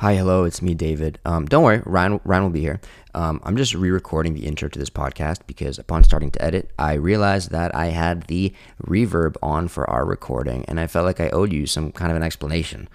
Hi, hello, it's me, David. Um, don't worry, Ryan, Ryan will be here. Um, I'm just re recording the intro to this podcast because upon starting to edit, I realized that I had the reverb on for our recording and I felt like I owed you some kind of an explanation.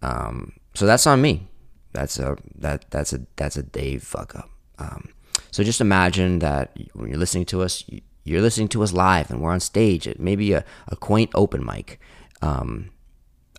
Um, so that's on me. That's a that that's a that's a Dave fuck up. Um, so just imagine that when you're listening to us, you're listening to us live and we're on stage at maybe a, a quaint open mic. Um,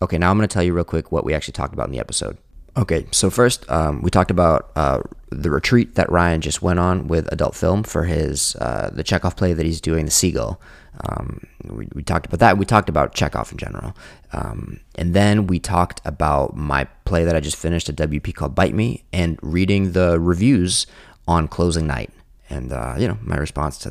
okay, now I'm going to tell you real quick what we actually talked about in the episode. Okay, so first um, we talked about uh, the retreat that Ryan just went on with Adult Film for his uh, the Chekhov play that he's doing, The Seagull. Um, we, we, talked about that. We talked about Chekhov in general, um, and then we talked about my play that I just finished at WP called Bite Me, and reading the reviews on closing night, and uh, you know my response to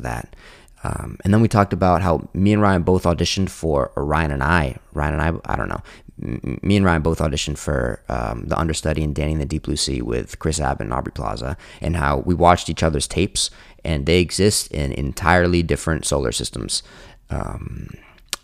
that. Um, and then we talked about how me and Ryan both auditioned for, or Ryan and I, Ryan and I, I don't know, me and Ryan both auditioned for um, the understudy in Danny in the Deep Blue Sea with Chris Abbott and Aubrey Plaza, and how we watched each other's tapes, and they exist in entirely different solar systems. Um,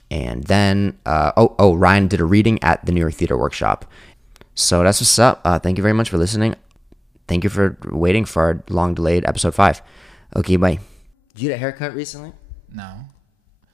and then, uh, oh, oh, Ryan did a reading at the New York Theater Workshop. So that's what's up. Uh, thank you very much for listening. Thank you for waiting for our long delayed episode five. Okay, bye. Did you get a haircut recently? No.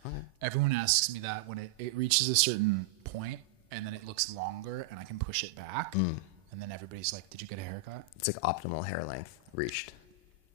Okay. Everyone asks me that when it, it reaches a certain point and then it looks longer and I can push it back. Mm. And then everybody's like, Did you get a haircut? It's like optimal hair length reached.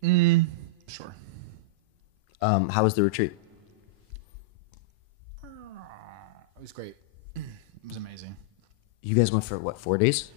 Mm, sure. Um, how was the retreat? Uh, it was great. it was amazing. You guys went for what, four days?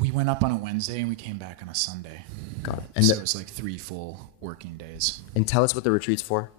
We went up on a Wednesday and we came back on a Sunday. Got it. And so the, it was like three full working days. And tell us what the retreat's for.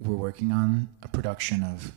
We're working on a production of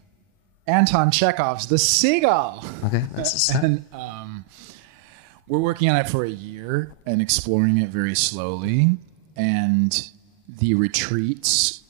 Anton Chekhov's The Seagull. Okay, that's a and um, we're working on it for a year and exploring it very slowly. And the retreats,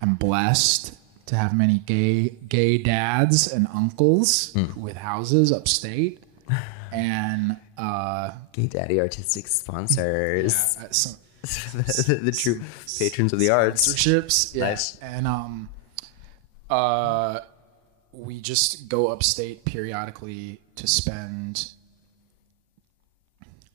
I'm blessed to have many gay gay dads and uncles mm. with houses upstate. And uh, gay daddy artistic sponsors. Yeah, uh, some, the, the, true patrons of the arts. Sponsorships. Yeah. Nice. And um uh we just go upstate periodically to spend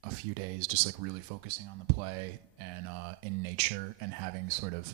a few days just like really focusing on the play and uh, in nature and having sort of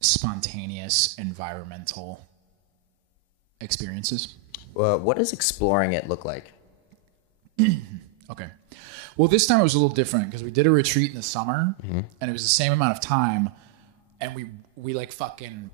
spontaneous environmental experiences. Well, what does exploring it look like? okay. Well, this time it was a little different because we did a retreat in the summer mm-hmm. and it was the same amount of time and we we like fucking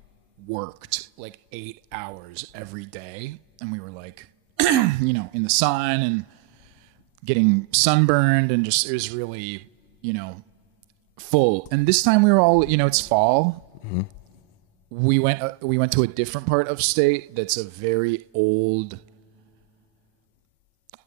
worked like eight hours every day, and we were like, you know, in the sun and getting sunburned, and just it was really, you know, full. And this time we were all, you know, it's fall. Mm-hmm. We went uh, we went to a different part of state that's a very old.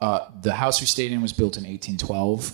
Uh, the house we stayed in was built in 1812,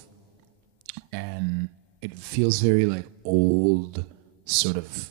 and it feels very like old, sort of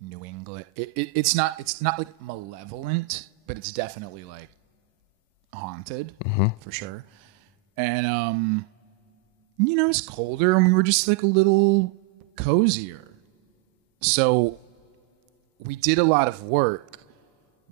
New England. It, it, it's not it's not like malevolent, but it's definitely like haunted mm-hmm. for sure. And um, you know, it's colder, and we were just like a little cozier. So we did a lot of work,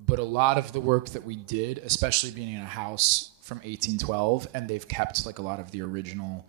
but a lot of the work that we did, especially being in a house from 1812, and they've kept like a lot of the original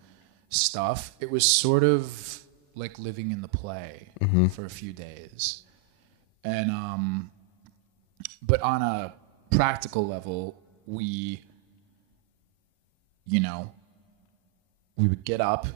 stuff. It was sort of like living in the play mm-hmm. for a few days. And um, but on a practical level, we, you know, we would get up,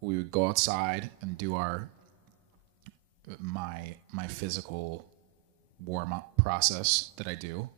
we would go outside and do our my my physical warm up process that I do,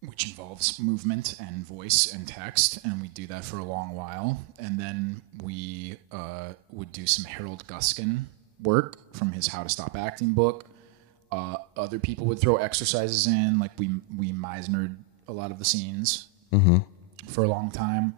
which involves movement and voice and text, and we do that for a long while, and then we uh, would do some Harold Guskin work from his How to Stop Acting book. Uh, other people would throw exercises in, like we we Meisnered a lot of the scenes mm-hmm. for a long time.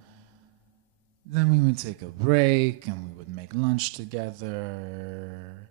Then we would take a break and we would make lunch together.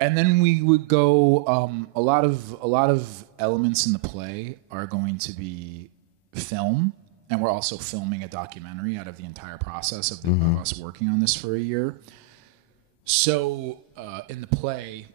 And then we would go. Um, a lot of a lot of elements in the play are going to be film, and we're also filming a documentary out of the entire process of, the, mm-hmm. of us working on this for a year. So uh, in the play,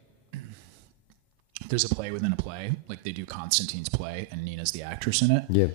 there's a play within a play. Like they do Constantine's play, and Nina's the actress in it. Yeah.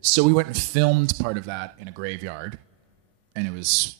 So we went and filmed part of that in a graveyard, and it was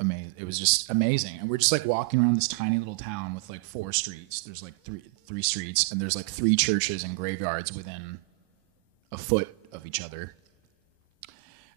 amazing. It was just amazing. And we're just like walking around this tiny little town with like four streets. There's like three three streets, and there's like three churches and graveyards within a foot of each other.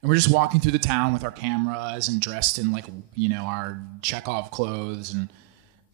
And we're just walking through the town with our cameras and dressed in like you know our Chekhov clothes, and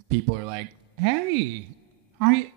people are like, "Hey, are you?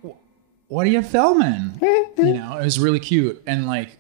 What are you filming?" you know, it was really cute, and like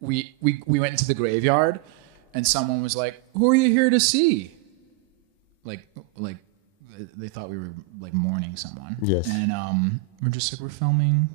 we we we went into the graveyard, and someone was like, "Who are you here to see?" Like like they thought we were like mourning someone. Yes. And um, we're just like we're filming,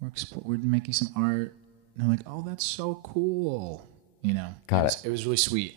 we're expl- we're making some art, and they're like, "Oh, that's so cool," you know. Got it. Was, it was really sweet.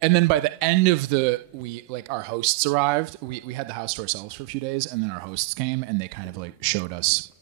And then by the end of the we like our hosts arrived. We we had the house to ourselves for a few days, and then our hosts came and they kind of like showed us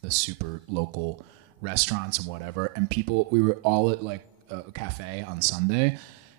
the super local restaurants and whatever. And people, we were all at like a cafe on Sunday,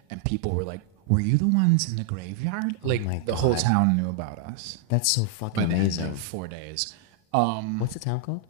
and people were like, "Were you the ones in the graveyard?" Like Oh the whole town knew about us That's so fucking amazing. four days. Um, What's the town called?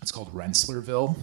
it's called Rensselaerville.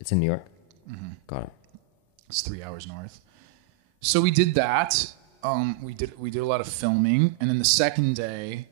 It's in New York. Mm-hmm. Got it. It's three hours north. So we did that. Um, we did we did a lot of filming, and then the second day,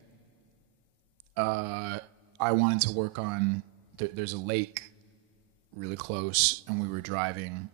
uh, I wanted to work on. There, there's a lake really close, and we were driving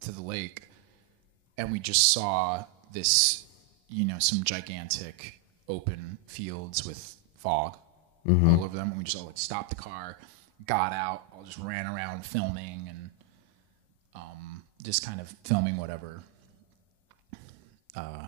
to the lake, and we just saw this, you know, some gigantic open fields with fog all over them, and we just all like stopped the car, got out, all just ran around filming and just kind of filming whatever uh,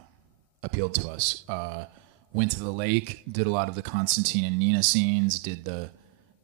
appealed to us. Uh, went to the lake, did a lot of the Constantine and Nina scenes, did the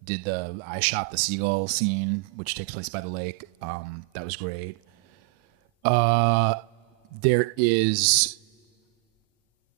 did the I shot the seagull scene, which takes place by the lake. Um, that was great. Uh, there is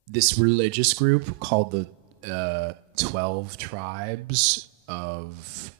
this religious group called the uh, Twelve Tribes of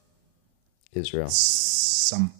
Israel. some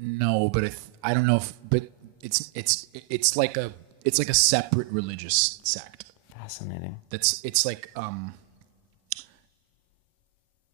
no but if, i don't know if but it's it's it's like a it's like a separate religious sect Fascinating. that's it's like um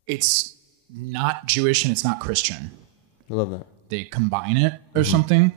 it's not jewish and it's not christian I love that. they combine it or something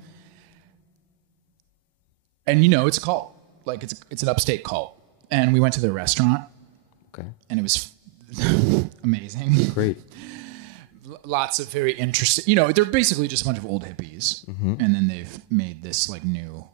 and you know it's a cult like it's it's an upstate cult and we went to the restaurant Okay. and it was amazing Great. Lots of very interesting you know they're basically just a bunch of old hippies. And then they've made this like new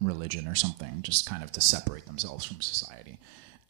religion or something just kind of to separate themselves from society.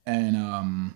And um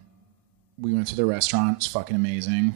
we went to the restaurant. It's fucking amazing.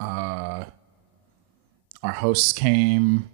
Uh our hosts came.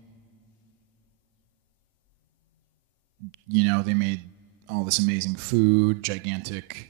You know they made all this amazing food gigantic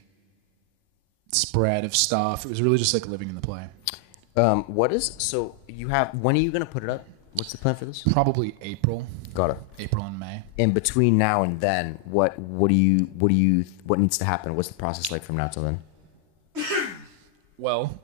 spread of stuff it was really just like living in the play Um, what is so you have? When are you gonna put it up? What's the plan for this? probably April, Got it. April and May. In between now and then, what what do you what do you what needs to happen? What's the process like from now till then? Well,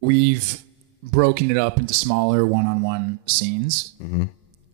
we've broken it up into smaller one-on-one scenes,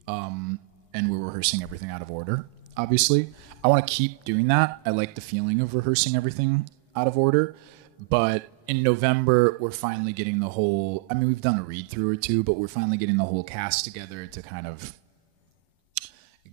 um, and we're rehearsing everything out of order. Obviously, I want to keep doing that. I like the feeling of rehearsing everything out of order, but in November we're finally getting the whole. I mean, we've done a read through or two, but we're finally getting the whole cast together to kind of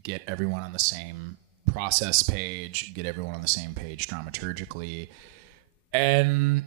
get everyone on the same process page, get everyone on the same page dramaturgically. And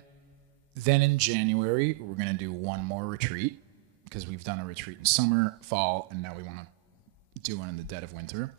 then in January, we're going to do one more retreat because we've done a retreat in summer, fall, and now we want to do one in the dead of winter.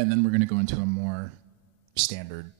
And then we're going to go into a more standard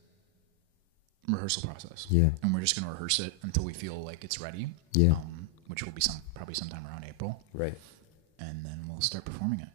rehearsal process. Yeah. And we're just going to rehearse it until we feel like it's ready. Yeah. Um, which will be some probably sometime around April, Right. and then we'll start performing it.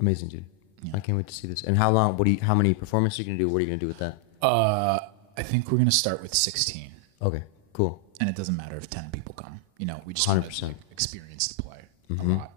Amazing, dude. I can't wait to see this. And how long? What do you? How many performances are you gonna do? What are you gonna do with that? Uh, I think we're going to start with 16. Okay. Cool. and it doesn't matter if 10 people come you know we just want to like, experience the play a lot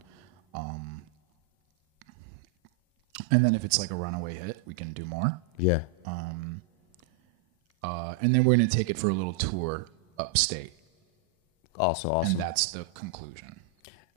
um, and then if it's like a runaway hit we can do more Yeah. uh, and then we're going to take it for a little tour upstate Also awesome. and that's the conclusion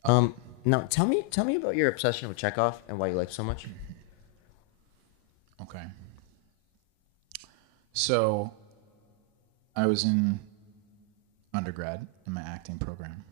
Um. Now tell me tell me about your obsession with Chekhov and why you like so much. okay so I was in undergrad in my acting program.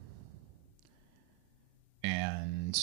And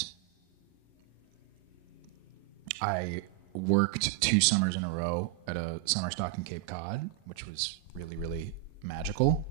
I worked two summers in a row at a summer stock in Cape Cod, which was really, really magical.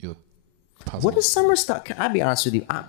You look puzzled. What is summer stock? Can I'll be honest with you. i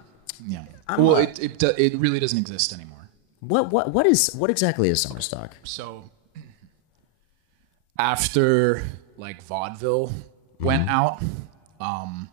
Yeah. I'm well, not- it, it, do- it really doesn't exist anymore. what what what is what exactly is summer stock? So after like vaudeville went out, um,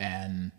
and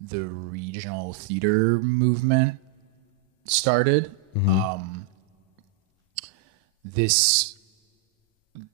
the regional theater movement started, um, this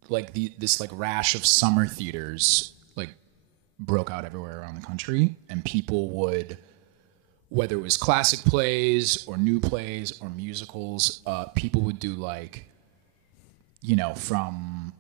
like the this like rash of summer theaters like broke out everywhere around the country, and people would whether it was classic plays or new plays or musicals, uh, people would do like you know, from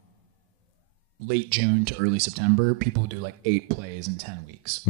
late June to early September, people would do like eight plays in 10 weeks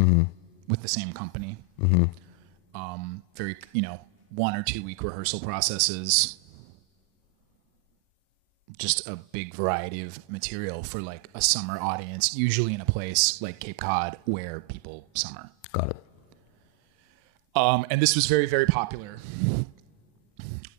with the same company. Um, very, you know, one or two week rehearsal processes. Just a big variety of material for like a summer audience, usually in a place like Cape Cod where people summer. Got it. Um, and this was very, very popular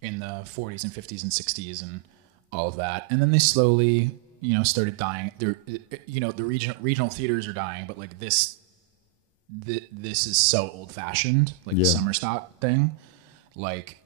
in the 40s and 50s and 60s and all of that. And then they slowly, you know, started dying. They're, you know, the regional regional theaters are dying, but like this, th- this is so old fashioned, like the summer stock thing. Like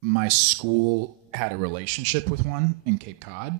my school had a relationship with one in Cape Cod,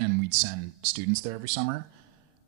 and we'd send students there every summer.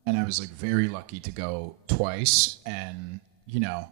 And I was like very lucky to go twice, and you know,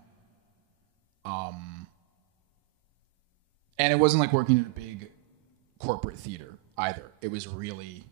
um, and it wasn't like working at a big corporate theater either. It was really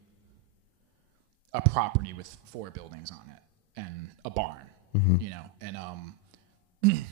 a property with four buildings on it and a barn, you know. And um,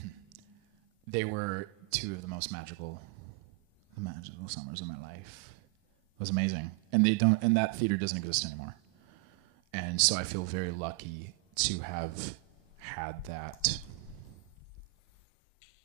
they were two of the most magical, the magical summers of my life. It was amazing, and they don't, and that theater doesn't exist anymore. And so I feel very lucky to have had that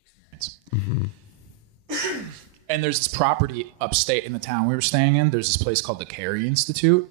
experience mm-hmm. and there's this property upstate in the town we were staying in. There's this place called the Carey Institute,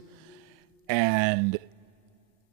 and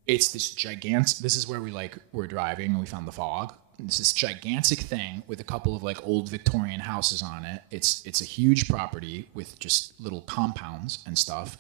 it's this gigantic. This is where we like were driving and we found the fog. It's this gigantic thing with a couple of like old Victorian houses on it. It's it's a huge property with just little compounds and stuff.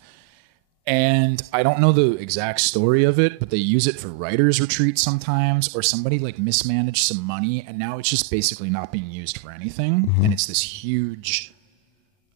And I don't know the exact story of it, but they use it for writers' retreats sometimes, or somebody like mismanaged some money, and now it's just basically not being used for anything. Mm-hmm. And it's this huge,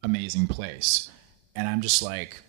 amazing place. And I'm just like,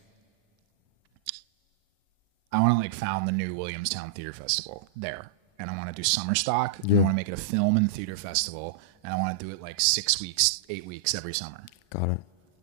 I want to like found the new Williamstown Theater Festival there, and I want to do summer stock. And I want to make it a film and theater festival, and I want to do it like six weeks, eight weeks every summer. Got it.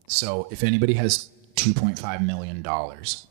So if anybody has two point five million dollars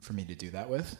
for me to do that with,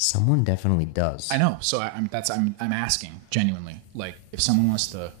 Someone definitely does. I know. So I, I'm that's I'm I'm asking genuinely. Like if someone wants to,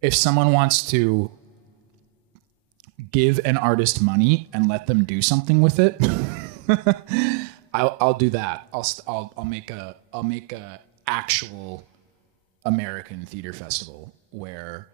if someone wants to give an artist money and let them do something with it, I'll I'll do that. I'll st- I'll I'll make a I'll make a actual American theater festival where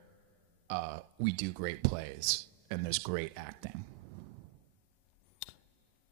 uh, we do great plays and there's great acting.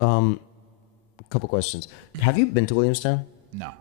Um, a couple questions. Have you been to Williamstown? No,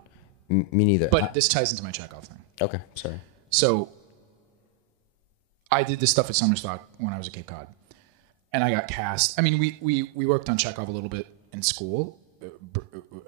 M- me neither. but this ties into my Chekhov thing. okay, sorry. So I did this stuff at Summerstock when I was at Cape Cod, and I got cast. I mean, we we we worked on Chekhov a little bit in school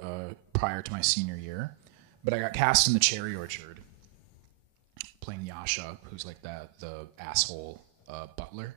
uh, prior to my senior year, but I got cast in the Cherry Orchard, playing Yasha, who's like the the asshole uh, butler.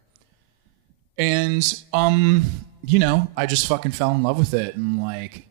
And um, you know, I just fucking fell in love with it, and like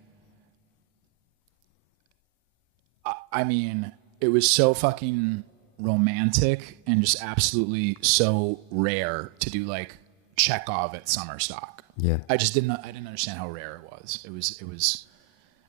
I mean, it was so fucking romantic and just absolutely so rare to do like Chekhov at Summerstock. Yeah. I just didn't I didn't understand how rare it was. It was it was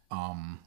um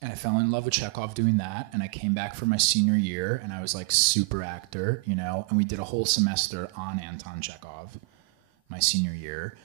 and I fell in love with Chekhov doing that and I came back for my senior year and I was like super actor, you know, and we did a whole semester on Anton Chekhov my senior year.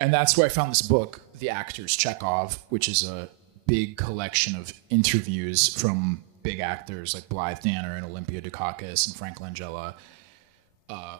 And that's where I found this book, The Actors Chekhov, which is a big collection of interviews from big actors like Blythe Danner and Olympia Dukakis and Frank Langella uh,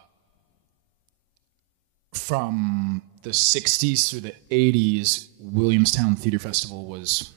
from the 60s through the 80s, Williamstown Theater Festival was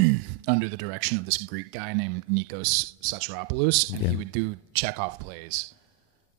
under the direction of this Greek guy named Nikos Psacharopoulos, and he would do Chekhov plays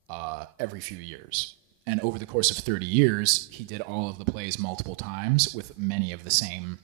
uh, every few years. And over the course of 30 years, he did all of the plays multiple times with many of the same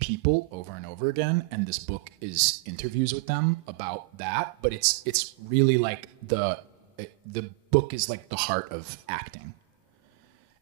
people over and over again. And this book is interviews with them about that. But it's it's really like the the book is like the heart of acting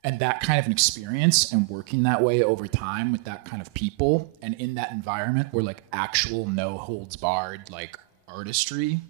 and that kind of an experience and working that way over time with that kind of people and in that environment where like actual no holds barred like artistry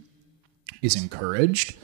is encouraged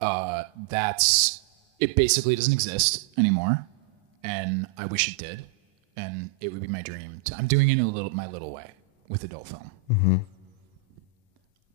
uh, that's it basically doesn't exist anymore. And i wish it did. And it would be my dream to, i'm doing it in a little my little way with adult film.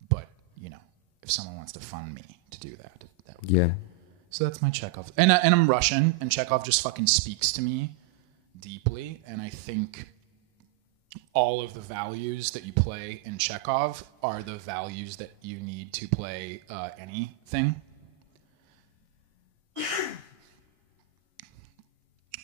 But you know if someone wants to fund me to do that that would Yeah. So that's my Chekhov. And, I, and I'm Russian, and Chekhov just fucking speaks to me deeply. And I think all of the values that you play in Chekhov are the values that you need to play uh, anything.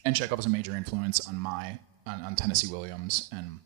And Chekhov is a major influence on my on, on Tennessee Williams and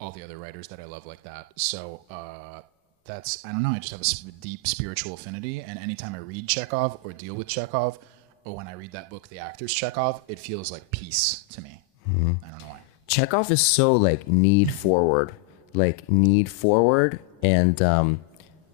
all the other writers that I love like that. So uh, that's I don't know. I just have a deep spiritual affinity, and anytime I read Chekhov or deal with Chekhov, or when I read that book, The Actors Chekhov, it feels like peace to me. I don't know why. Chekhov is so like need forward, like need forward, and um,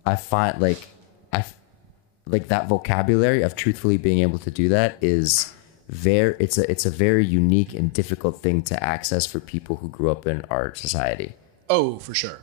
I find like I like that vocabulary of truthfully being able to do that is very it's a it's a very unique and difficult thing to access for people who grew up in our society. Oh, for sure.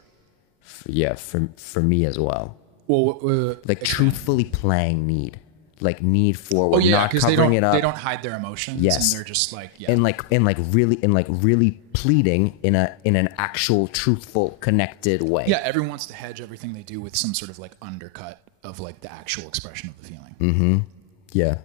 Yeah, for for me as well. Well, uh, Like truthfully playing need, like need forward, oh yeah, not because they covering don't it up. they don't hide their emotions, Yes. and they're just like yeah. and like and like really and like really pleading in a in an actual truthful connected way. yeah, everyone wants to hedge everything they do with some sort of like undercut of like the actual expression of the feeling. Yeah.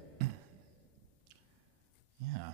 Yeah.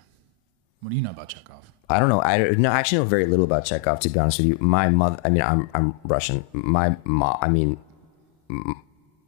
What do you know about Chekhov? I don't know. I no, I actually know very little about Chekhov. To be honest with you, my mother. I mean, I'm I'm Russian. My mom. I mean,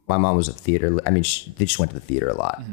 my mom was a theater. I mean, she, they just went to the theater a lot.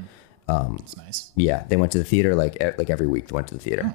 It's nice. Yeah, they went to the theater like like every week. They went to the theater.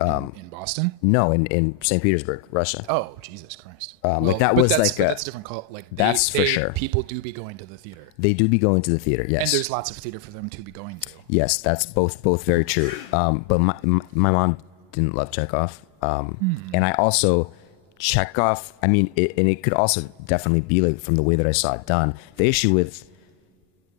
in Boston. No, in in St. Petersburg, Russia. Oh Jesus Christ! Um, like, that was that's, like a- that's a different cult. Like they- That's for they- sure. People do be going to the theater, They do be going to the theater. Yes, and there's lots of theater for them to be going to. Yes, that's both both very true. Um, but my my my mom didn't love Chekhov, um, and I also Chekhov. I mean, it, and it could also definitely be like from the way that I saw it done. The issue with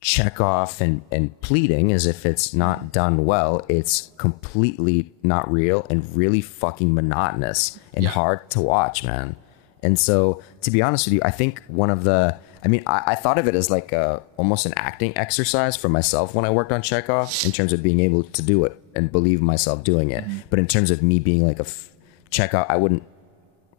Chekhov and and pleading is if it's not done well, it's completely not real and really fucking monotonous and hard to watch, man. And so, to be honest with you, I think one of the I mean, I, I thought of it as like a, almost an acting exercise for myself when I worked on Chekhov in terms of being able to do it and believe myself doing it. But in terms of me being like a f- Chekhov, I wouldn't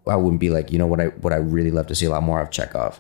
I wouldn't be like, you know what I what I really love to see a lot more of Chekhov.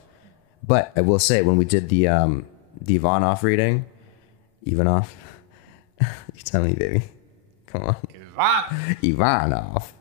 But I will say when we did the um the Ivanov reading, Ivanov, you tell me, baby, come on, Ivanov,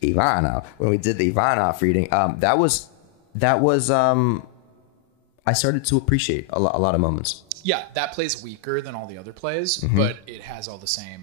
Ivanov. When we did the Ivanov reading, um, that was that was um, I started to appreciate a lot a lot of moments. Yeah, that plays weaker than all the other plays, Mm-hmm. but it has all the same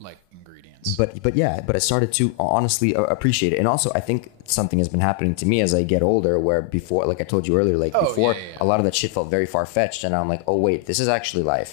like ingredients. but but yeah but i started to honestly appreciate it and also i think something has been happening to me as i get older where before like i told you earlier like Oh, before yeah, yeah, yeah. a lot of that shit felt very far-fetched and i'm like oh wait this is actually life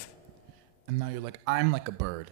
and now you're like, I'm like a bird,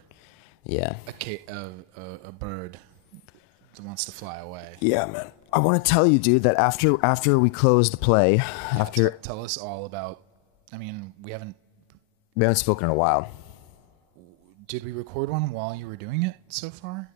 yeah a ca- a, a, a bird wants to fly away. yeah man i want to tell you dude that after after we close the play after Tell us all about. I mean, we haven't. we haven't spoken in a while Did we record one while you were doing it so far?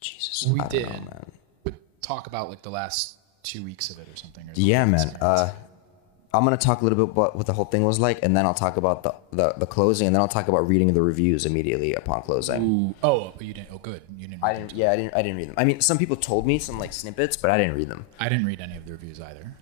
jesus We did. know, man. But talk about like the last two weeks of it or something. Or yeah man uh i'm gonna talk a little bit about what the whole thing was like and then i'll talk about the the, the closing and then i'll talk about reading the reviews immediately upon closing Ooh, oh, but you didn't. Oh, good. You didn't. I didn't. Yeah, I didn't. I didn't read them. I mean, some people told me some like snippets, but I didn't read them. I didn't read any of the reviews either.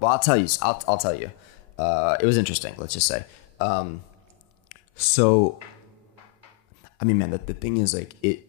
Well, I'll tell you. I'll, I'll tell you. Uh, it was interesting. Let's just say. Um, so, I mean, man, the, the thing is like it.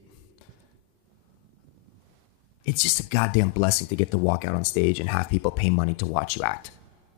It's just a goddamn blessing to get to walk out on stage and have people pay money to watch you act.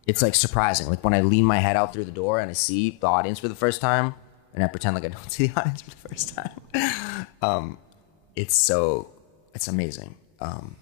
It's like surprising. Like when I lean my head out through the door and I see the audience for the first time, and I pretend like I don't see the audience for the first time. um, it's so it's amazing. Um,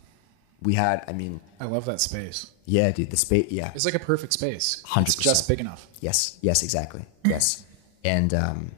we had, I mean, I love that space. yeah, dude, the space, yeah, It's like a perfect space. 100%. Just big enough. Yes, yes, exactly. Yes. And um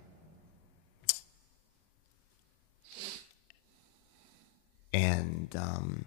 and um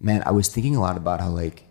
man, I was thinking a lot about how like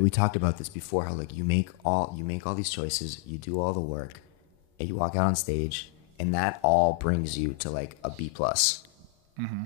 we talked about this before how like you make all you make all these choices, you do all the work, and you walk out on stage and that all brings you to like a B plus. Mm-hmm.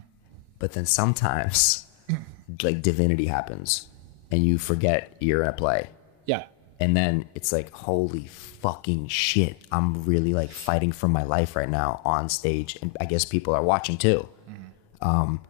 But then sometimes like divinity happens and you forget you're in a play. Yeah. and then it's like holy fucking shit i'm really like fighting for my life right now on stage and i guess people are watching too. Mm-hmm. Um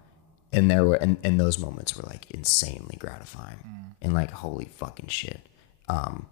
and there were and, and those moments were like insanely gratifying mm. And like holy fucking shit. Um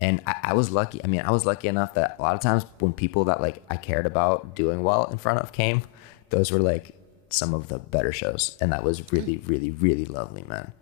and I, I was lucky i mean i was lucky enough that a lot of times when people that like i cared about doing well in front of came those were like some of the better shows. And that was really really really lovely man.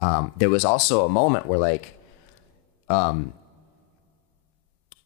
Um there was also a moment where like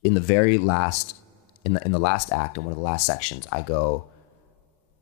in the very last in the in the last act in one of the last sections i go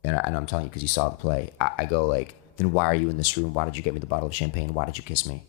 and, I, i'm telling you because you saw the play I, I go like then why are you in this room? Why did you get me the bottle of champagne? Why did you kiss me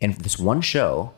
and for this one show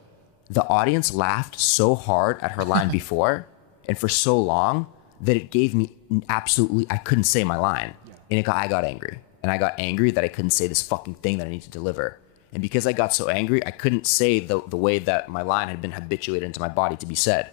the audience laughed so hard at her line before and for so long that it gave me absolutely i couldn't say my line and it got, i got angry and i got angry that i couldn't say this fucking thing that i need to deliver and because i got so angry i couldn't say the, the way that my line had been habituated into my body to be said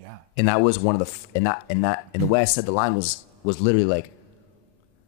Yeah. and that was one of the and that and that and the way I said the line was was literally like,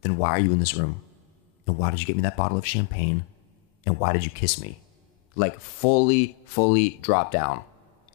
then why are you in this room? And why did you get me that bottle of champagne? And why did you kiss me? Like fully, fully drop down,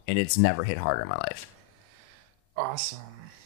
and it's never hit harder in my life. Awesome.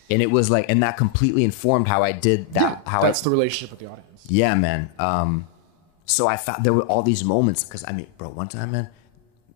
And it was like, and that completely informed how I did that. how That's I, the relationship with the audience. yeah, man. Um, so I found there were all these moments because I mean, bro, one time, man,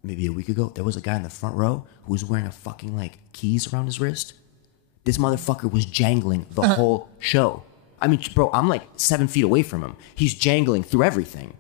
maybe a week ago, there was a guy in the front row who was wearing a fucking like keys around his wrist. This motherfucker was jangling the whole show. I mean, bro, I'm like seven feet away from him. He's jangling through everything.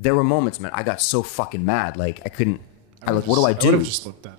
There were moments, man, I got so fucking mad. Like I couldn't. I like, what do I do? I would have just looked at him.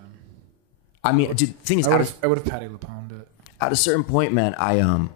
I mean, dude, the thing is, I I would have. I would have Patti LuPoned it. at a certain point, man, I um,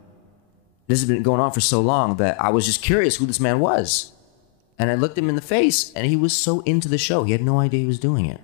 this has been going on for so long that I was just curious who this man was, and I looked him in the face, and he was so into the show, he had no idea he was doing it.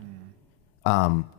Um,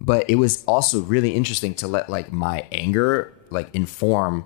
but it was also really interesting to let like my anger like inform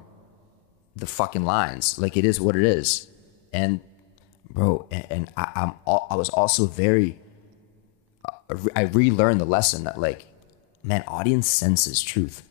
the fucking lines. Like it is what it is, and bro, and, and I, I'm al- I was also very. uh, I relearned the lesson that like, man, audience senses truth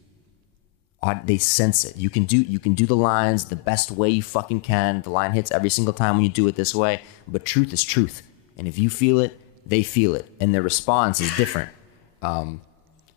they sense it. You can do you can do the lines the best way you fucking can. The line hits every single time when you do it this way. But truth is truth, and if you feel it, they feel it, and their response is different. Um,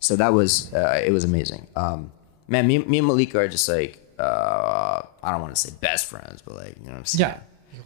so that was uh, it was amazing. Um, man, me, me and Malika are just like uh, I don't want to say best friends, but like you know what I'm saying.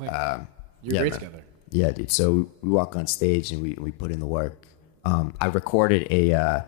Yeah. Um, you're yeah, great man. together. Yeah, dude. So we, walk on stage and we, we put in the work. Um, I recorded a, uh,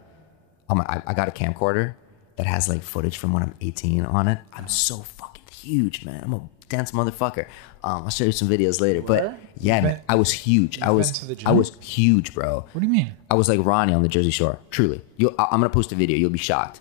on my, I, I got a camcorder that has like footage from when I'm 18 on it. I'm so fucking huge, man. I'm a dense motherfucker. Um, I'll show you some videos later. But yeah, man, I was huge. I was, been to the I was huge, bro. What do you mean? I was like Ronnie on the Jersey Shore. Truly, you, I'm gonna post a video. You'll be shocked.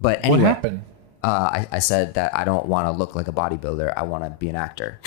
But anyway, What happened? Uh, I, I said that I don't want to look like a bodybuilder. I want to be an actor.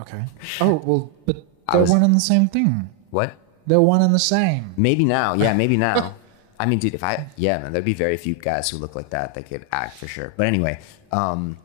Okay. Oh well, but they're was- one and the same thing. what? They're one and the same. Maybe now. Yeah, maybe now. I mean, dude, if I yeah, man, there'd be very few guys who look like that that could act for sure. But anyway, um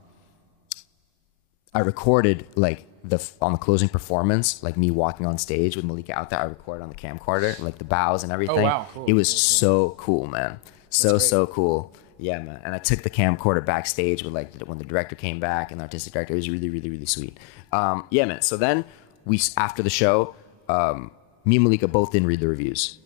I recorded like the on the closing performance, like me walking on stage with Malika out there. I recorded on the camcorder, like the bows and everything. wow, cool, it was so cool, man. So so cool. Yeah, man. And I took the camcorder backstage with like when the director came back and the artistic director. It was really really really sweet. Um, yeah, man. So then we after the show, um, me and Malika both didn't read the reviews.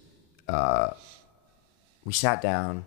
Uh, we sat down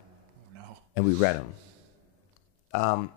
No. and we read them. Um,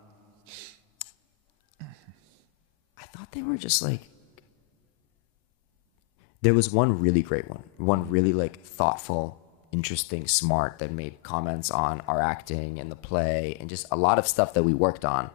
I thought they were just like. There was one really great one, one really like thoughtful, interesting, smart that made comments on our acting and the play and just a lot of stuff that we worked on.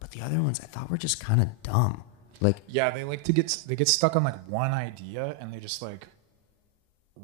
But the other ones I thought were just kind of dumb. Like, Yeah, they like to get they get stuck on like one idea and they just like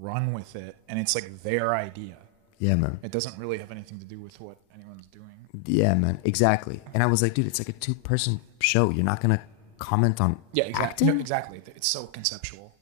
run with it, and it's like their idea. Yeah, man. It doesn't really have anything to do with what anyone's doing. Yeah, man. Exactly. And I was like, dude, it's like a two person show. You're not gonna comment on Yeah, exactly. No, exactly. It's so conceptual.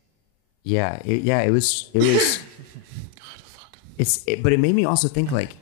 Yeah, it, yeah, it was it was it's it, but it made me also think like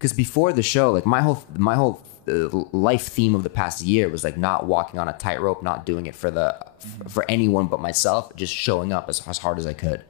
cuz before the show like my whole my whole uh, life theme of the past year was like not walking on a tightrope, not doing it for the f- for anyone but myself, just showing up as, as hard as I could.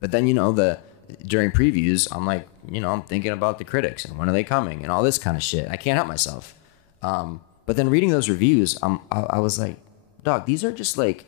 But then, you know, the during previews, I'm like, you know, I'm thinking about the critics and when are they coming and all this kind of shit. I can't help myself. Um, but then reading those reviews, um, I, I was like, dog, these are just like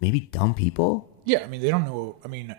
maybe dumb people. Yeah, I mean, they don't know. I mean,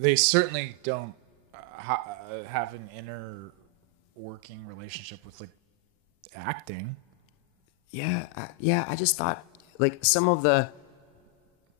they certainly don't uh, ha- uh, have an inner working relationship with like acting. Yeah, I, yeah. I just thought like some of the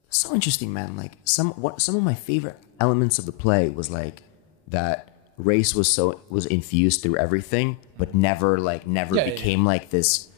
so interesting, man. Like some what some of my favorite elements of the play was like that race was so was infused through everything, but never like never Yeah, yeah, became like this.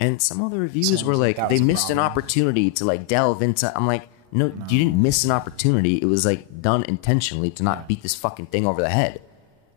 And some of the reviews Someone were like, like they missed an opportunity to like delve into. I'm like, no, you didn't miss an opportunity. It was like done intentionally to not beat this fucking thing over the head.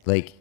Like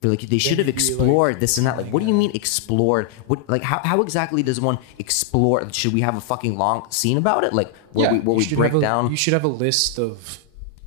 they're like they should have you'd like, explored this and that. Like, what do you mean explored? What like how, how exactly does one explore? Should we have a fucking long scene about it? Like where we where we break a, down? You should have a list of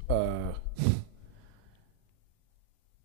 uh,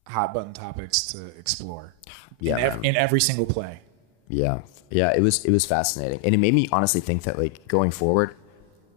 hot button topics to explore. Yeah, in, ev- in every single play. Yeah, yeah. It was it was fascinating, and it made me honestly think that like going forward,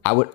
I would.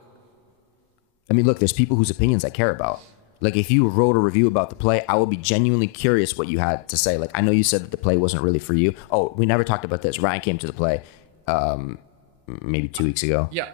I mean, look, there's people whose opinions I care about. Like, if you wrote a review about the play, I would be genuinely curious what you had to say. Like, I know you said that the play wasn't really for you. Oh, we never talked about this. Ryan came to the play, um, maybe two weeks ago. Yeah,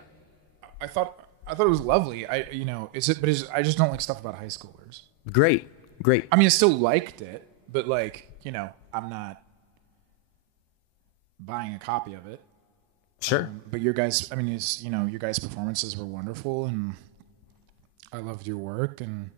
I thought I thought it was lovely. I you know is it, but it's, I just don't like stuff about high schoolers. Great, great. I mean, I still liked it, but like you know, I'm not buying a copy of it. Sure. But your guys, I mean, you know, your guys' performances were wonderful, and I loved your work, and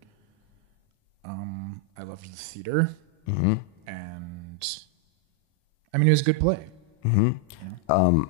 um, I loved the theater, Mm-hmm. and I mean, it was a good play. um,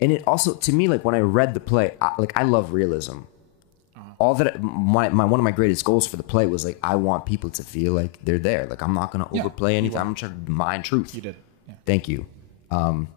and it also to me like when i read the play I, like i love realism. All that my, my one of my greatest goals for the play was like i want people to feel like they're there. Like i'm not going to Yeah, overplay anything. I'm trying to mine truth. You did, yeah. thank you. Um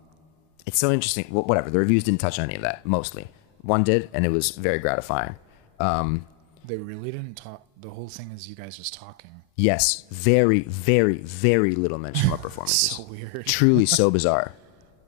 it's so interesting Wh- whatever the reviews didn't touch on any of that mostly one did and it was very gratifying um They really didn't talk. The whole thing is you guys just talking. yes very very very little mention of our performances So weird. truly so bizarre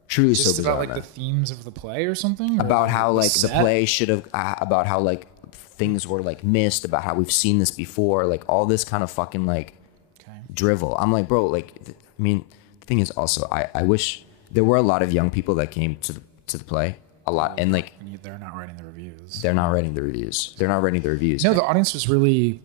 truly Just so bizarre about like man. the themes of the play or something. Or about how like the set? play should have uh, about how like things were like missed about how we've seen this before like all this kind of fucking like Okay. drivel i'm like bro like th- i mean the thing is also i i wish there were a lot of young people that came to the to the play a lot and like And they're not writing the reviews. they're not writing the reviews they're not writing the reviews No, the audience was really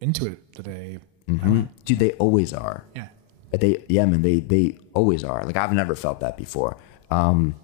into it today. Mhm. dude they always are Yeah. they yeah man they they always are like i've never felt that before um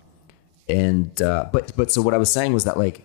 and uh but but so what i was saying was that like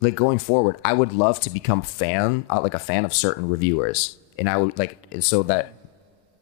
like going forward i would love to become fan uh, like a fan of certain reviewers and i would like so that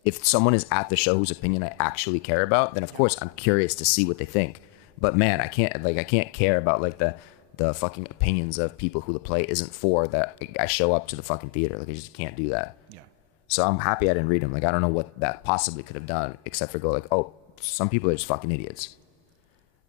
if someone is at the show whose opinion i actually care about then of course i'm curious to see what they think but man i can't like i can't care about like the the fucking opinions of people who the play isn't for that i show up to the fucking theater like i just can't do that Yeah. so I'm happy I didn't read them. Like I don't know what that possibly could have done, except for go like, oh, some people are just fucking idiots.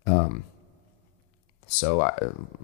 Um. So I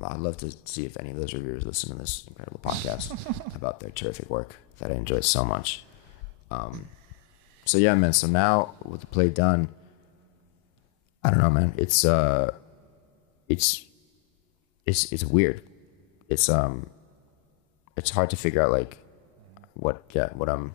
I'd love to see if any of those reviewers listen to this incredible podcast about their terrific work that I enjoy so much. Um. So yeah, man. So now with the play done, I don't know, man. It's uh, it's it's it's weird. It's um, it's hard to figure out like what yeah what I'm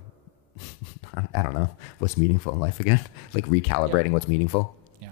I don't know what's meaningful in life again like recalibrating what's meaningful Yeah.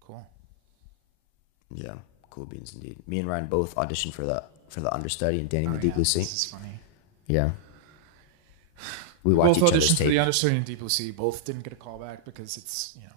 Cool. yeah cool beans indeed me and Ryan both auditioned for the for the understudy and Danny Oh, the yeah, Deep Blue Sea This is funny. yeah we Both watched each other's auditioned for the understudy and Deep Blue Sea. Both didn't get a call back because it's you know,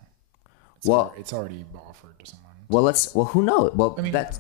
it's Well- al- it's already offered to someone. well let's well who knows well I mean, that's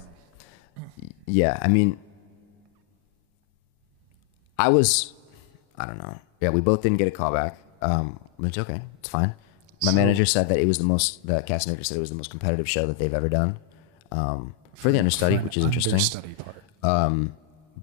yeah I mean I was I don't know yeah we both didn't get a call back um it's okay it's fine my So- manager said that it was the most the casting director said it was the most competitive show that they've ever done um for the understudy, which is interesting. Understudy part.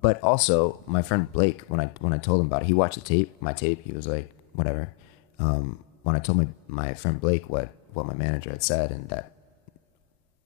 But also, my friend Blake, when I when I told him about it, he watched the tape, my tape. He was like, whatever. Um, when I told my my friend Blake what what my manager had said and that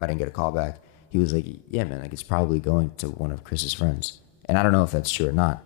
I didn't get a call back, he was like, yeah, man, like it's probably going to one of Chris's friends. And I don't know if that's true or not,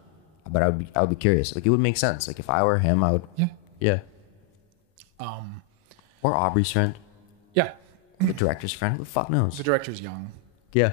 but I would be I would be curious. Like it would make sense. Like if I were him, I would Yeah. yeah. Um, or Aubrey's friend, Yeah. the director's friend. Who the fuck knows? The director's young. Yeah.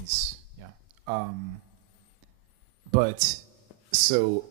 He's yeah. Um but so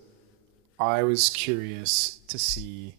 I was curious to see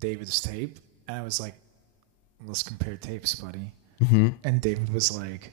David's tape and I was like, let's compare tapes, buddy. And David was like,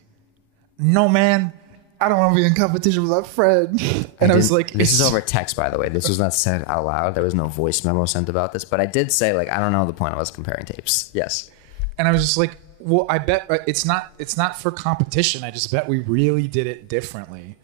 No man, I don't want to be in competition with that friend. And I, was like, this is over text, by the way. This was not said out loud. There was no voice memo sent about this, but I did say like I don't know the point of us comparing tapes. Yes. and I was just like, well, I bet uh, it's not it's not for competition. I just bet we really did it differently.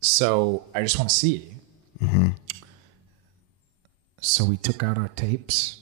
So I just want to see. So we took out our tapes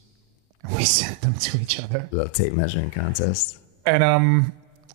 and we sent them to each other, Little tape measuring contest. and um,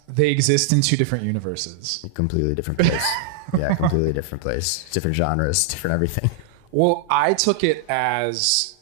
they exist in two different universes. Completely different place. yeah, completely different place. Different genres, different everything. Well, I took it as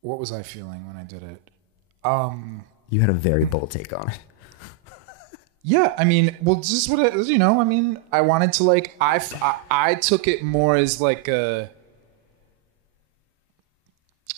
what was I feeling when I did it? Um, You had a very bold take on it. Yeah, I mean, well, this is what it is, you know. I mean, I wanted to like, I, I took it more as like a,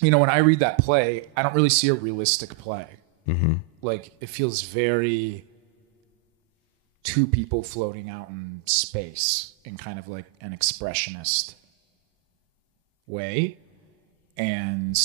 you know, when I read that play, I don't really see a realistic play. Mm-hmm. Like, it feels very two people floating out in space in kind of like an expressionist way, and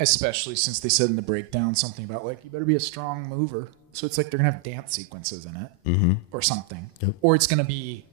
especially since they said in the breakdown something about like you better be a strong mover. So it's like they're gonna have dance sequences in it or something. Or it's gonna be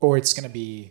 or it's gonna be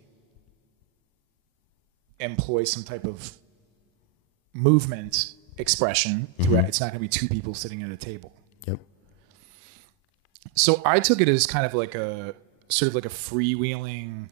employ some type of movement expression throughout it's not gonna be two people sitting at a table. Yep. so I took it as kind of like a sort of like a freewheeling,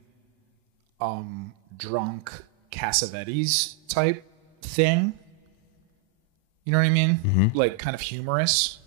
um, drunk Cassavetes type thing. You know what I mean? Mm-hmm. Like kind of humorous.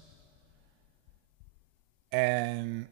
And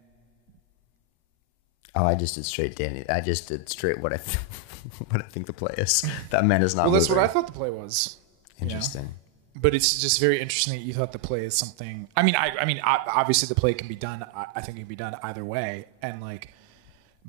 Oh, I just did straight Danny. I just did straight what I th- what I think the play is. That man is not. well, that's what I thought the play was. you know? Interesting. But it's just very interesting that you thought the play is something. I mean, I, I mean, obviously the play can be done. I, I think it can be done either way, and like,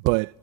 but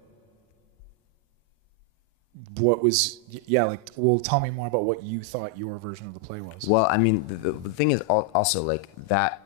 what was yeah like well tell me more about what you thought your version of the play was Well, I mean, the, the, the thing is also like that.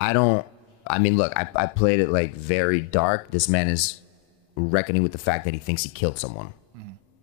I don't. I mean, look, I, I played it like very dark. This man is reckoning with the fact that he thinks he killed someone,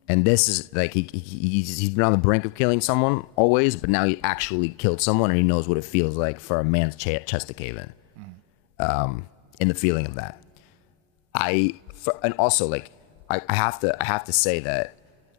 and this is like he, he he's, he's been on the brink of killing someone always, but now he actually killed someone, and he knows what it feels like for a man's ch- chest to cave in. Um, in the feeling of that, I for, and also like I, I have to I have to say that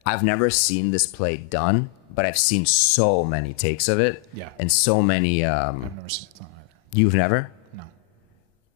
I've never seen this play done, but I've seen so many takes of it. Yeah. And so many um i've never seen it done either you've never? no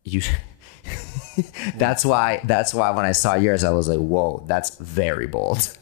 You That's why that's why when I saw yours I was like, "Whoa, that's very bold."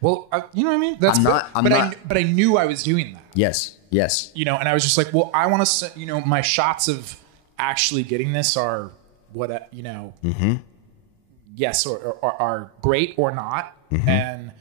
well I, you know what i mean that's I'm good. not- I'm but i not- but i knew i was doing that Yes. Yes. you know and i was just like well i want to you know my shots of actually getting this are what I- you know mm-hmm. yes or, or, are great or not. Mm-hmm. And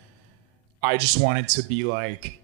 i just wanted to be like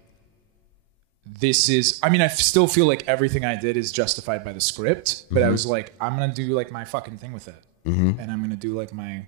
this is i mean i still feel like everything i did is justified by the script but i mm-hmm. was like i'm gonna do like my fucking thing with it. And i'm gonna do like my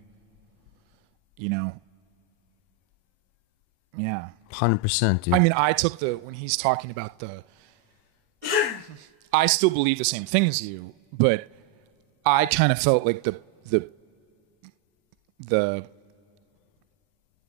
you know yeah. 100%, dude. I mean, I took the when he's talking about the. I still believe the same thing as you, but I kind of felt like the the the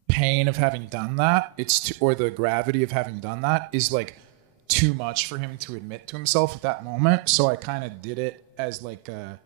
pain of having done that. It's too, or the gravity of having done that is like too much for him to admit to himself at that moment. So I kind of did it as like a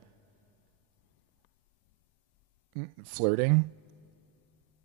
flirting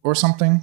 or something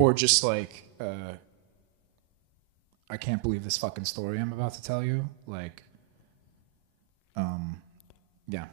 or just like uh I can't believe this fucking story I'm about to tell you. Like um yeah.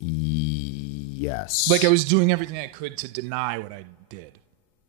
Yes. Like I was doing everything I could to deny what I did,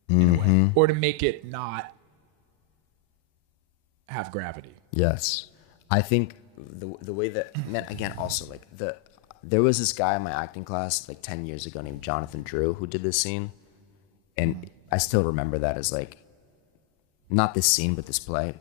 in a way, mm-hmm. or to make it not have gravity. Yes, I think the the way that man again also like the there was this guy in my acting class like ten years ago named Jonathan Drew who did this scene, and I still remember that as like not this scene but this play.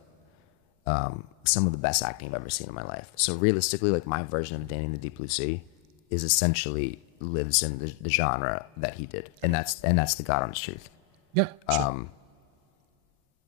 Um, some of the best acting I've ever seen in my life. So realistically, like my version of Danny and the Deep Blue Sea is essentially lives in the, the genre that he did, and that's and that's the God honest truth. Yeah. Um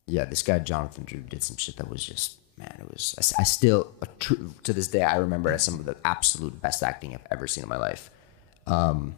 yeah, this guy Jonathan Drew did some shit that was just man. It was I still a tr- to this day I remember as some of the absolute best acting I've ever seen in my life. Um,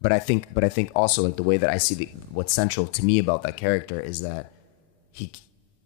but I think, but I think also like the way that I see the what's central to me about that character is that he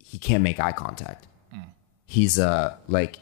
he can't make eye contact. Hmm. He's uh like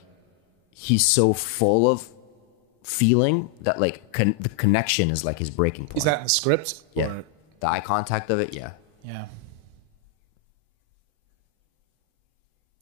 he's so full of feeling that like con- the connection is like his breaking point. Is that in the script? yeah? Or, the eye contact of it, yeah. yeah.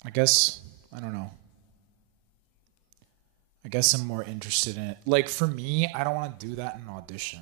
I guess I don't know. I guess I'm more interested in it. Like for me, I don't want to do that in an audition.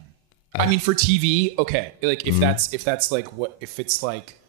I uh. mean, for TV, okay. Like if mm-hmm. that's if that's like what if it's like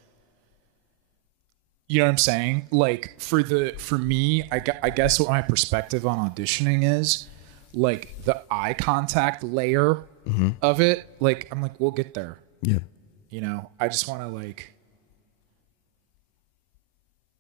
you know what I'm saying? Like for the for me, I, I guess what my perspective on auditioning is, like the eye contact layer mm-hmm. of it. Like I'm like, we'll get there. Yeah. You know, I just want to like.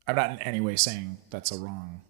I'm not in any way saying that's a wrong.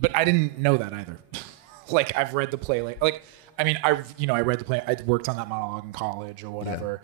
But I didn't know that either. like I've read the play, like like I mean I've you know I read the play. I worked on that monologue in college or whatever,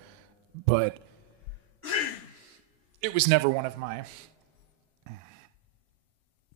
but it was never one of my.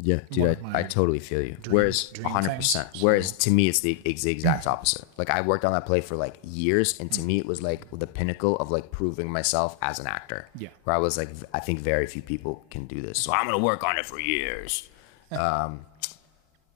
Yeah, dude, I, I totally feel you. Whereas, dream 100%. Whereas to me, it's the, it's the exact opposite. Like, I worked on that play for like years, and to me, it was like the pinnacle of like proving myself as an actor. Yeah. Where I was like, I think very few people can do this. So I'm going to work on it for years. um,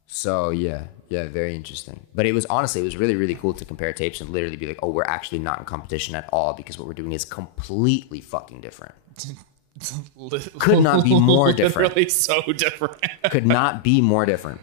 so, yeah, yeah, very interesting. But it was honestly, it was really, really cool to compare tapes and literally be like, oh, we're actually not in competition at all because what we're doing is completely fucking different. Could not be more different. Literally so different. could not be more different.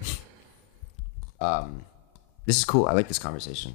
Um, this is cool. I like this conversation.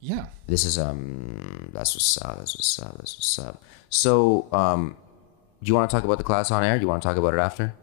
yeah. This is um, that's what's up. That's what's up. That's what's up. So, um, do you want to talk about the class on air? Do you want to talk about it after?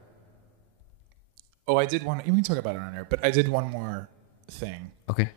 Oh, I did one. We can talk about it on air, but I did one more thing. Okay.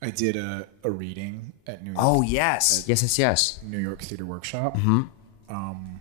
I did a, a reading at New York, Oh yes, yes, yes, yes. New York Theater Workshop. Hmm. Um,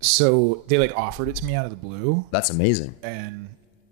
so they like offered it to me out of the blue, That's amazing. and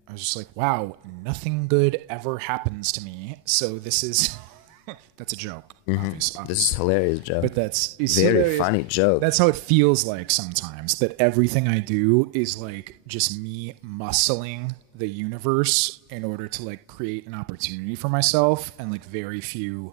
I was just like, "Wow, nothing good ever happens to me." So this is that's a joke, Mm-hmm. This is hilarious, Joe. but that's it's Very hilarious. funny joke. That's how it feels like sometimes that everything I do is like just me muscling the universe in order to like create an opportunity for myself and like very few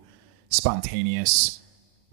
spontaneous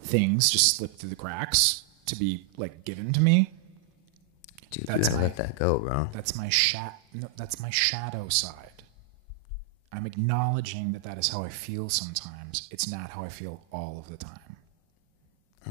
things just slip through the cracks to be like given to me. Dude, you that's gotta my- let that go, bro. That's my shat no, that's my shadow side. I'm acknowledging that that is how I feel sometimes. It's not how I feel all of the time.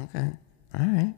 Okay. All right.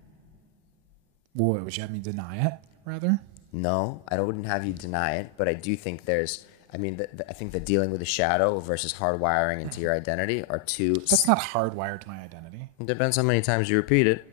Boy, would you have me deny it rather? No, I wouldn't have you deny it, but I do think there's. I mean, the, the, I think that dealing with a shadow versus hardwiring into your identity are two. That's not hardwired to my identity. It depends how many times you repeat it.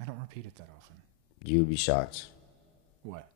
I don't repeat it that often. You would be shocked. What?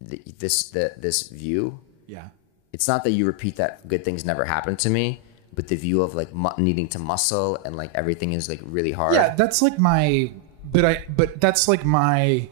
The, this the this view. Yeah. It's not that you repeat that good things never happen to me, but the view of like mu- needing to muscle and like everything is like really hard. Yeah, that's like my but I but that's like my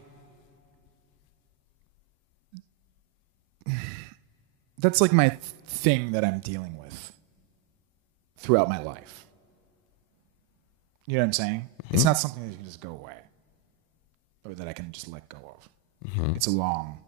that's like my thing that I'm dealing with throughout my life. You know what I'm saying? It's mm-hmm. not something that you can just go away or that I can just let go of. Mm-hmm. It's a long,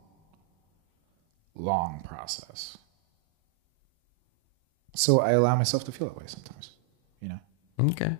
long process. So I allow myself to feel that way sometimes, you know? Okay.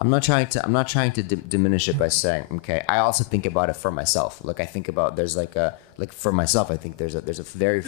I'm not trying to. I'm not trying to d- diminish it by saying. Okay. I also think about it for myself. Like I think about there's like a like for myself. I think there's a there's a very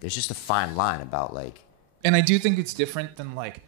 there's just a fine line about like And I do think it's different than like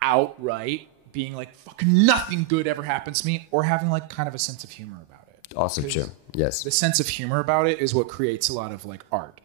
outright being like fucking nothing good ever happens to me or having like kind of a sense of humor about it. also 'Cause true. Yes. The sense of humor about it is what creates a lot of like art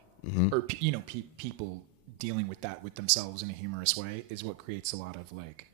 or you know pe- people dealing with that with themselves in a humorous way is what creates a lot of like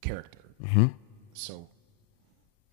character. So,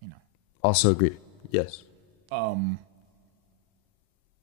you know, Also agree. Yes. Um.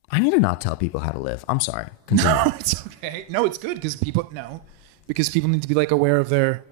I need to not tell people how to live. I'm sorry. Continue. it's okay. No, it's good because people no, because people need to be like aware of their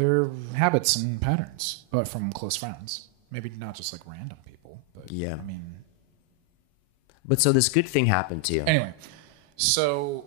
their habits and patterns, but from close friends. Maybe not just like random people, but Yeah. I mean, but so this good thing happened to you. anyway, so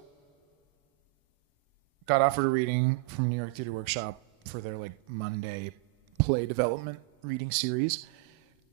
got offered a reading from New York Theater Workshop for their like Monday play development reading series.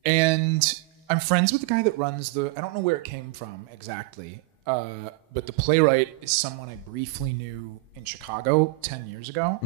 And I'm friends with the guy that runs the I don't know where it came from exactly. Uh, but the playwright is someone I briefly knew in Chicago 10 years ago.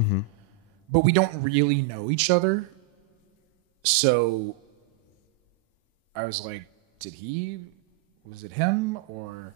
But we don't really know each other. So I was like, did he was it him or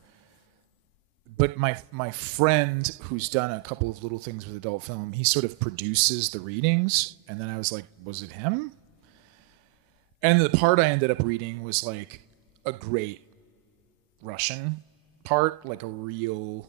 but my my friend who's done a couple of little things with adult film he sort of produces the readings. And then i was like was it him? And the part i ended up reading was like a great russian part like a real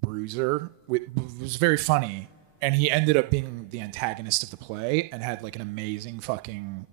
bruiser. It was very funny and he ended up being the antagonist of the play and had like an amazing fucking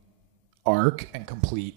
arc and complete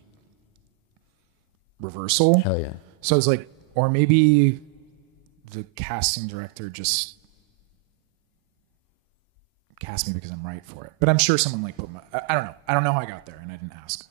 reversal Hell yeah. so I was like, or maybe the casting director just cast me because I'm right for it. But I'm sure someone like put my, I, I don't know. I don't know how I got there and I didn't ask.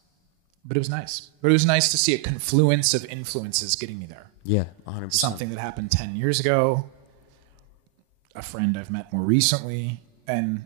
But it was nice. But it was nice to see a confluence of influences getting me there. Yeah. 100. percent Something that happened 10 years ago, a friend I've met more recently, and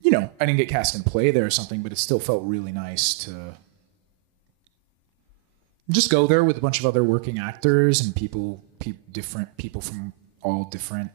you know, I didn't get cast in play there or something, but it still felt really nice to just go there with a bunch of other working actors and people, pe- different people from all different.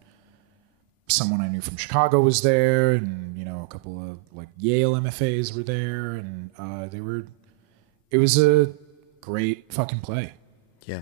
Someone I knew from Chicago was there, and you know, a couple of like Yale MFAs were there, and uh, they were. It was a great fucking play. Yeah.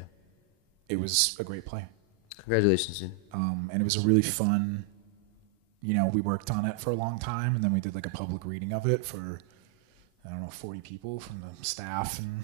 It was a great play, Congratulations, dude. um, and it was a really fun. You know, we worked on it for a long time, and then we did like a public reading of it for I don't know, 40 people from the staff and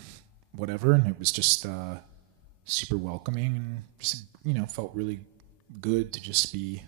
whatever. And it was just uh, super welcoming and just, you know, felt really good to just be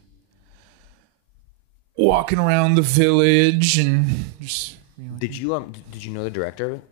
walking around the village and just, you know, Did you um? Did you know the director of it?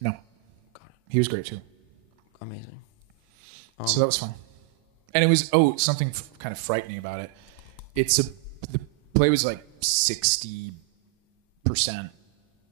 no. He was great too. Amazing. so that was fun. And it was, oh, something f- kind of frightening about it. It's a, the play was like 60%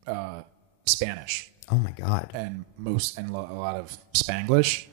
uh, Spanish. Oh my god. and most and lo- a lot of Spanglish.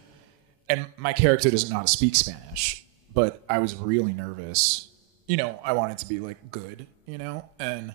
And my character doesn't know how to speak Spanish, but I was really nervous. You know, I wanted to be like good, you know, and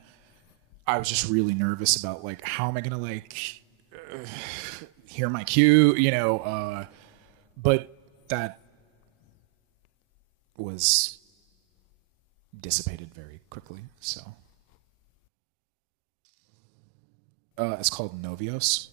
I was just really nervous about like how am I gonna like uh, hear my cue, you know. Uh, but that was dissipated very quickly. So uh, it's called Novios.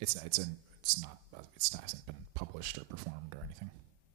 It's it's an it's not it's not hasn't been published or performed or anything.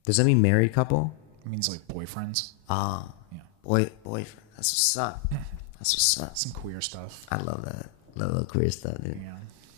Does that mean married couple? It means like boyfriends. Ah. Yeah. Boy, boyfriend. That's what's up. That's what's up. Some queer stuff. I love that. Love little queer stuff, dude. Yeah.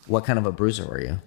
What kind of a bruiser were you?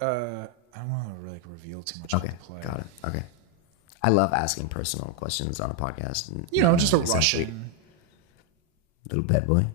Uh, I don't want to really reveal too much Okay, about the play. got it. Okay. I love asking personal questions on a podcast. And, You know, just a Russian. little bad boy.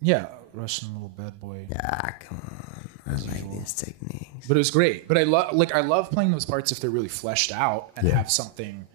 Yeah, Russian little bad boy. Yeah, come on. I like these techniques. But it was great. But I love like I love playing those parts if they're really fleshed out and Yeah. have something.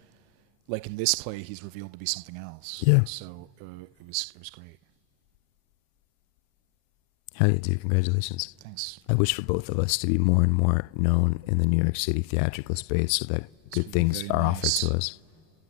Like in this play, he's revealed to be something else. Yeah. So uh, it was it was great. Hell yeah, dude! Congratulations. Thanks. I wish for both of us to be more and more known in the New York City theatrical space, so that good things are offered to us.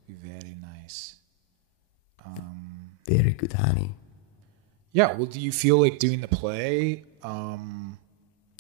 Very nice. Um, Very good, honey. yeah. Well, do you feel like doing the play um,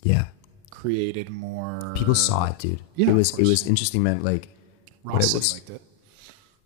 Yeah, created more? people saw it, dude. Yeah, it was it was interesting, man. Like, what Ross it was. liked it.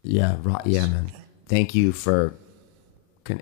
Yeah, ro- yeah, man. Thank you for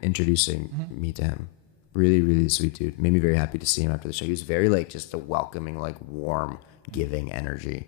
introducing Mm-hmm. me to him. Really, really sweet dude. Made me very happy to see him after the show. He was very like just a welcoming, like warm, giving energy.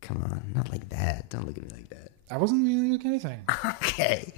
Come on, not like that. Don't look at me like that. I wasn't really like anything. okay.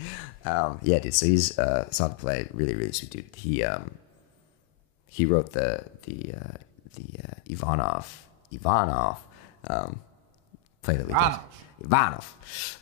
Um, yeah, dude. So he's uh, saw the play. Really, really sweet dude. He um, he wrote the the uh, the uh, Ivanov Ivanov Um, play that we lead. Ivanov.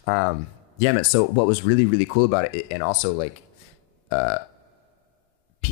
Um, yeah, man. So what was really really cool about it, and also like, uh,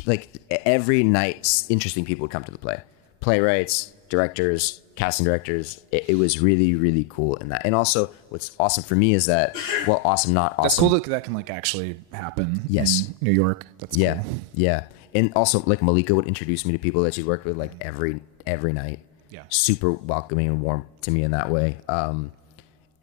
like every night, interesting people would come to the play. Playwrights, directors, casting directors. It, it was really really cool in that. And also, what's awesome for me is that well, awesome, not awesome. That's cool that that can like actually happen. Yes. New York. That's Yeah, cool. yeah, and also like Malika would introduce me to people that she'd worked with like every every night. Yeah. super welcoming and warm to me in that way. Um,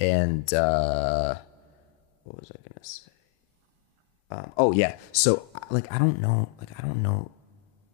and uh, what was I gonna? Um, oh yeah, so like I don't know, like I don't know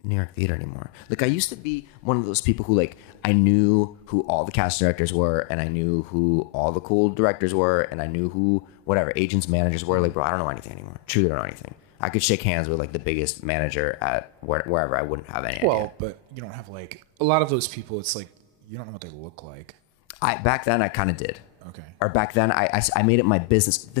New York theater anymore. Like I used to be one of those people who like I knew who all the cast directors were, and I knew who all the cool directors were, and I knew who whatever agents, managers were. Like, bro, I don't know anything anymore. Truly, don't know anything. I could shake hands with like the biggest manager at where, wherever I wouldn't have any Well, idea. but you don't have like a lot of those people. It's like you don't know what they look like. I back then I kind of did. Okay. Or back then I, I I made it my business. The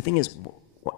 thing is,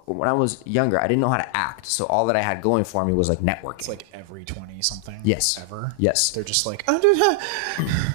when I was younger, I didn't know how to act, so all that I had going for me was like networking. It's like every twenty something. Yes. Ever. Yes. They're just like.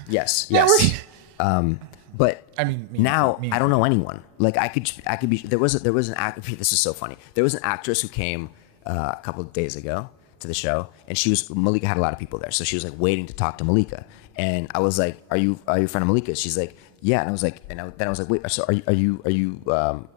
yes, Yeah, yes. Um, but I mean, me- now me- I don't know anyone. Like I could, I could be. There was a, there was an act. This is so funny. There was an actress who came uh, a couple of days ago to the show, and she was Malika had a lot of people there, so she was like waiting to talk to Malika. And I was like, "Are you are you a friend of Malika?" She's like, "Yeah." And I was like, and I, then I was like, "Wait, so are you are you are you um,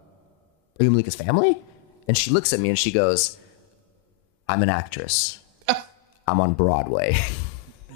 are you Malika's family?" And she looks at me and she goes, "I'm an actress. I'm on Broadway."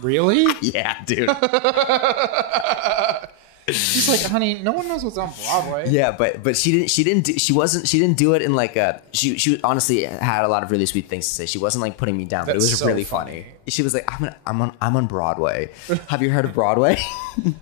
Really? yeah, dude. She's like, honey, no one knows what's on Broadway. Yeah, but but she didn't she didn't do, she wasn't she didn't do it in like a she she honestly had a lot of really sweet things to say. She wasn't like putting me down, but it That's was so really funny. funny. She was like, I'm on, I'm on I'm on Broadway. Have you heard of Broadway?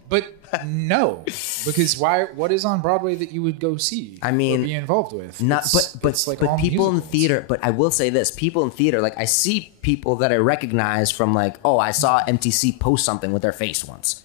But no, because why? What is on Broadway that you would go see? I mean, or be involved with? Not It's- but but like but people in theater. But I will say this: people in theater, like I see people that I recognize from like, oh, I saw MTC post something with their face once.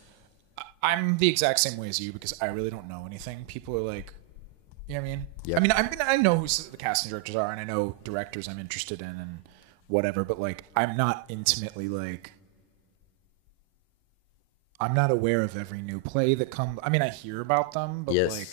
I'm the exact same way as you because I really don't know anything. People are like, you know what I mean? Yeah. I mean, I mean, I know who the casting directors are, and I know directors I'm interested in, and whatever. But like, I'm not intimately like, I'm not aware of every new play that comes. I mean, I hear about them, but Yes. like,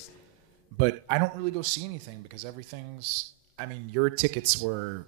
but I don't really go see anything because everything's. I mean, your tickets were.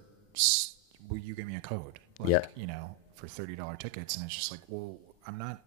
Well, you gave me a code, like Yeah. you know, for thirty dollar tickets, and it's just like, well, I'm not.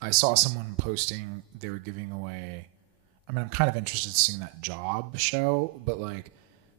I saw someone posting they were giving away. I mean, I'm kind of interested in seeing that job show, but like,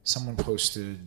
someone posted.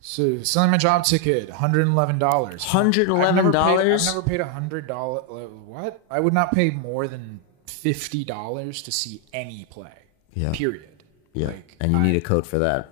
So selling my job ticket, hundred eleven dollars. $111? I've never paid a hundred dollar. What? I would not pay more than fifty dollars to see any play. Yeah. Period. Like, and you I, need a code for that.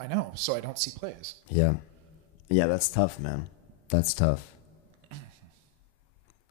I know, so I don't see plays. Yeah. Yeah, that's tough, man. That's tough.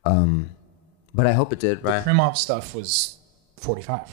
Um, but I hope it did, right? The Krymov stuff was forty five.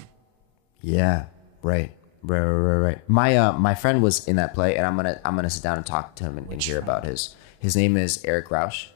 Yeah, right, right, right, right, right. My uh, my friend was in that play, and I'm gonna I'm gonna sit down and talk to him and, and hear about his. His name is Eric Rausch,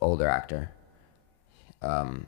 older actor. Um,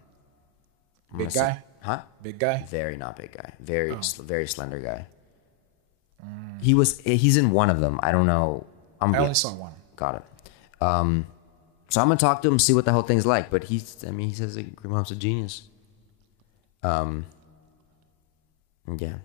Big gonna say- guy? huh? Big guy. Very not big guy. Very Oh. sl- very slender guy. Mm. He was he's in one of them. I don't know. I'm I only saw one. got it. Um, so I'm gonna talk to him, see what the whole thing's like. But he's, I mean, he says that Krymov's a genius. Um, yeah,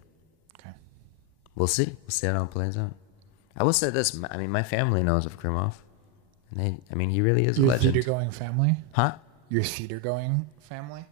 Okay. we'll see. We'll see how it all plays out. I will say this. I mean, my family knows of Krymov, and they, I mean, he really is a Your legend. theater going family. Huh? Your theater going family.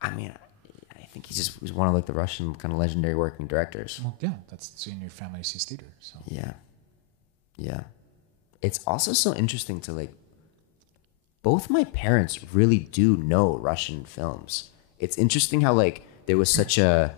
I mean, I think he's just he's one of like the Russian kind of legendary working directors. Well, yeah, that's so in your family sees theater. So Yeah. Yeah. It's also so interesting to like both my parents really do know Russian films. It's interesting how like there was such a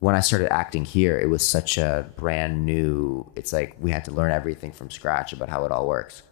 when I started acting here, it was such a brand new it's like we had to learn everything from scratch about how it all works.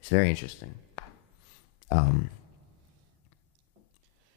It's very interesting. Um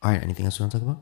all right, anything else you want to talk about?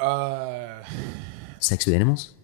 Uh, Sex with animals?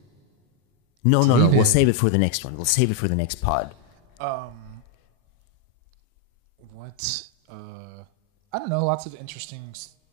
No, no, no. We'll save it for the next one. We'll save it for the next pod. Um, what? I don't know. Lots of interesting,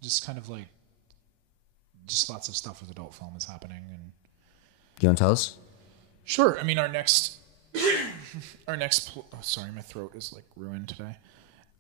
just kind of like, just lots of stuff with adult film is happening, and You want to tell us? sure. I mean, our next, our next. Pl- oh, sorry, my throat is like ruined today.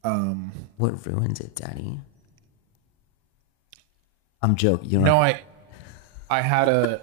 Um, What ruins it, Daddy? I'm joking. You don't No, I, I had a.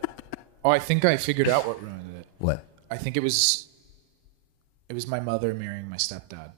Oh, I think I figured out what ruined it. what? I think it was. It was my mother marrying my stepdad.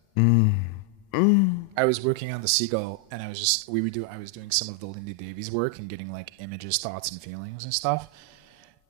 I was working on the seagull, and I was just we were do I was doing some of the Lindy Davies work and getting like images, thoughts, and feelings and stuff.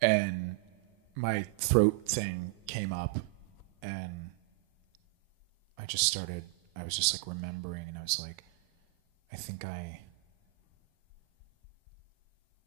And my throat thing came up, and I just started. I was just like remembering, and I was like, I think I.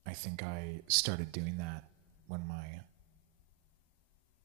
I think I started doing that when my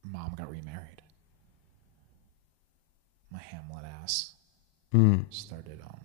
mom got remarried. My Hamlet ass Mm. started um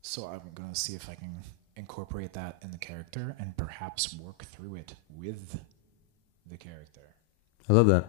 so I'm gonna see if I can incorporate that in the character and perhaps work through it with the character. I love that.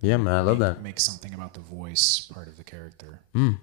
Yeah, man, I love that. Make something about the voice part of the character. Mm.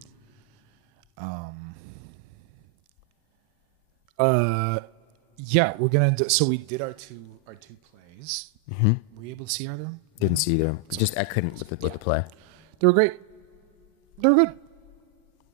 Um uh yeah, we're gonna do, so we did our two our two plays. Mm-hmm. Were you able to see either? Didn't see either. Just I couldn't with the with the play. They were great. They were good.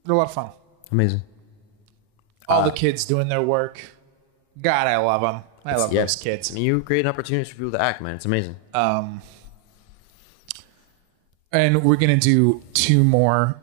They're a lot of fun. Amazing. All the kids doing their work. God, I love them. I love yeah. those kids. I mean, you create opportunities for people to act, man. It's amazing. Um, and we're gonna do two more,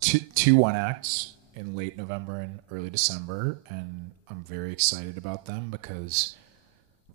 two, two one acts in late November and early December, and I'm very excited about them because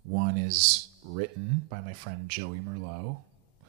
one is written by my friend Joey Merlo,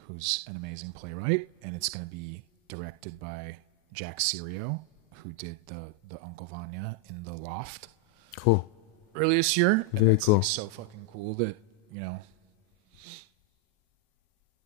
who's an amazing playwright, and it's gonna be directed by Jack Serio, who did the the Uncle Vanya in the Loft Cool. earlier this year. Very cool. Like, so fucking cool that you know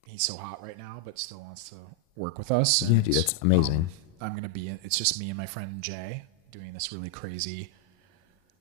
he's so hot right now, but still wants to work with us. Yeah, dude, that's amazing. um, I'm gonna be. in It's just me and my friend Jay doing this really crazy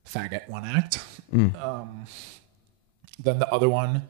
faggot one act. Mm. Um, then the other one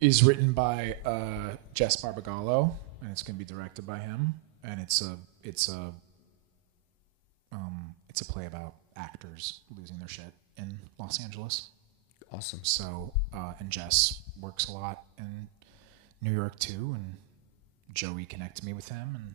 is written by uh, Jess Barbagallo, and it's gonna be directed by him. And it's a it's a um, it's a play about actors losing their shit in Los Angeles. Awesome. So, uh, and Jess works a lot in New York too, and Joey connected me with him, and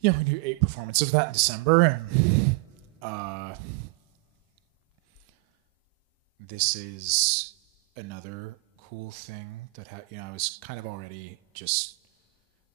yeah, we do eight performances of that in December, and uh, this is another cool thing that ha- you know I was kind of already just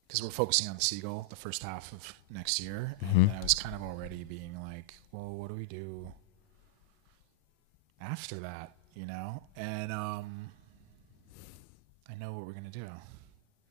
because we're focusing on the seagull the first half of next year, and I was kind of already being like, well, what do we do? after that, you know? And um I know what we're gonna do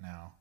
now.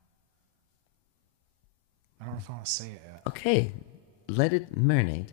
I don't know if I want to say it yet. Okay, let it marinate.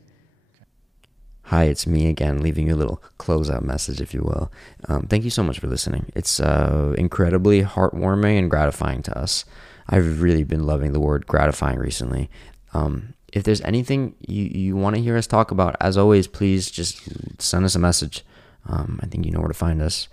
Hi, it's me again, leaving you a little closeout message, if you will. Um, thank you so much for listening. It's uh, incredibly heartwarming and gratifying to us. I've really been loving the word gratifying recently. Um, if there's anything you, you want to hear us talk about, as always, please just send us a message. Um, I think you know where to find us.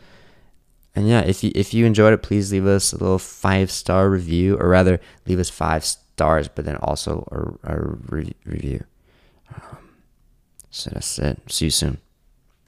And yeah, if you if you enjoyed it, please leave us a little five star review, or rather, leave us five stars, but then also a, a re- review. Um, so that's it. See you soon.